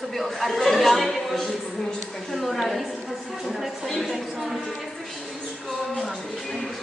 sobie od arteria femoralis, circumflexa i tutaj są... Nie mamy,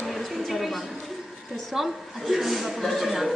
one są. Te a te są chyba powycinane.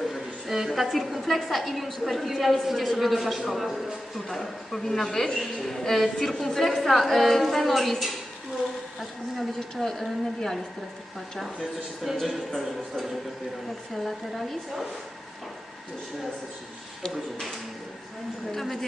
Y, Ta circumflexa ilium superficialis idzie sobie do czaszkowa. Tutaj powinna być. Y, Circumflexa y, femoris, a tu powinno być jeszcze y, medialis, teraz tak patrzę. To jest że lateralis.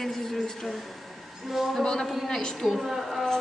Jest z drugiej strony. No bo ona powinna iść tu.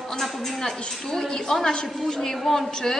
Ona powinna iść tu i ona się później łączy.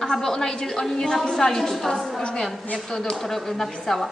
Aha, bo ona idzie, oni nie napisali tutaj. Już wiem, jak to doktor napisała.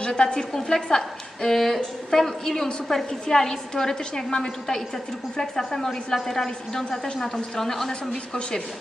Że ta circumflexa y, fem ilium superficialis, teoretycznie jak mamy tutaj i ta circumflexa femoris lateralis idąca też na tą stronę, one są blisko siebie.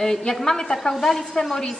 Y, jak mamy ta caudalis femoris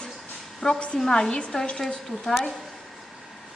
proximalis, to jeszcze jest tutaj.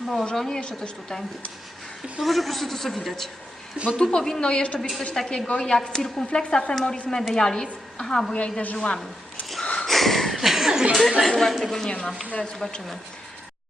Boże, oni jeszcze coś tutaj. No może po prostu to co widać. Bo tu powinno jeszcze być coś takiego jak circumflexa femoris medialis. Aha, bo ja idę żyłami. Na żyłach tego nie ma. Zaraz zobaczymy.